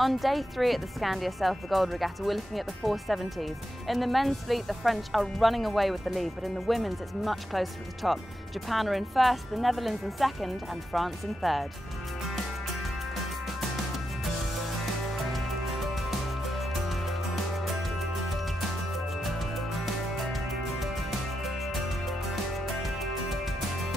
On day three at the Skandia Self Gold Regatta, we're looking at the 470s. In the men's fleet, the French are running away with the lead, but in the women's, it's much closer at the top. Japan are in first, the Netherlands in second, and France in third.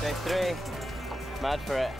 Day three, mad for it.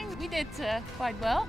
Interesting. We did uh, quite well.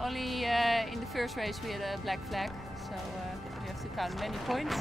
Only uh, in the first race we had a black flag, so uh, we have to count many points.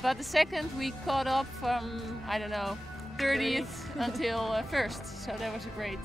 But the second we caught up from I don't know 30th until uh, first, so that was a great,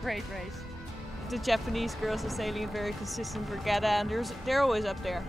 great race. the Japanese girls are sailing a very consistent regatta and there's, they're always up there.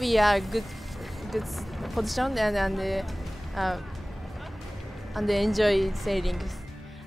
we are good good position and and uh, uh, and enjoy sailing.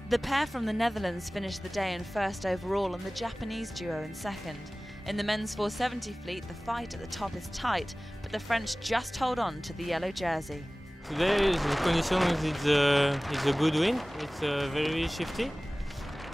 The pair from the Netherlands finished the day in first overall and the Japanese duo in second. In the men's 470 fleet, the fight at the top is tight, but the French just hold on to the yellow jersey. Today the condition is a, is a good wind. It's uh, very shifty.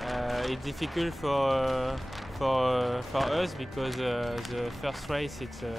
Uh, it's difficult for for for us because uh, the first race it's uh,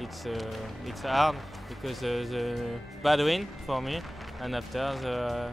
it's uh, it's hard because uh, the bad wind for me, and after the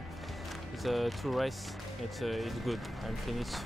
the two race it's uh, it's good. I'm finished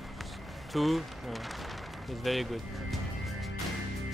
two. Uh, it's very good.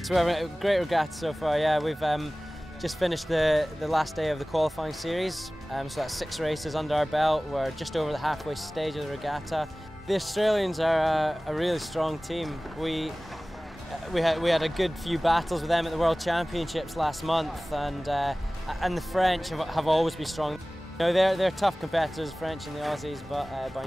So we're having a great regatta so far. Yeah, we've um, just finished the, the last day of the qualifying series. Um, so that's six races under our belt. We're just over the halfway stage of the regatta. The Australians are a, a really strong team. We uh, we had we had a good few battles with them at the World Championships last month, and uh, and the French have, have always been strong. Know, they're they're tough competitors, French and the Aussies, but uh, by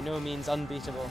no means unbeatable.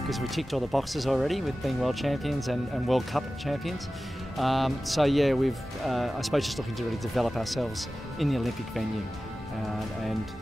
because we ticked all the boxes already with being world champions and, and World Cup champions. Um, so yeah, we've uh, I suppose just looking to really develop ourselves in the Olympic venue, um, and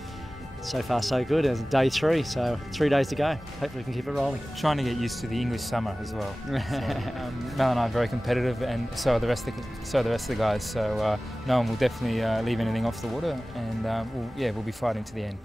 so far so good. It's day three, so three days to go. Hopefully we can keep it rolling. trying to get used to the English summer as well. So, um, Mel and I are very competitive, and so are the rest of the, so the rest of the guys. So uh, no one will definitely uh, leave anything off the water, and uh, we'll, yeah, we'll be fighting to the end.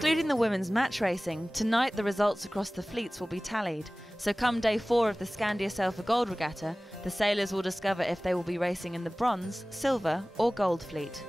Excluding the women's match racing, tonight the results across the fleets will be tallied. So come day four of the Skandia Sail for Gold Regatta, the sailors will discover if they will be racing in the bronze, silver or gold fleet.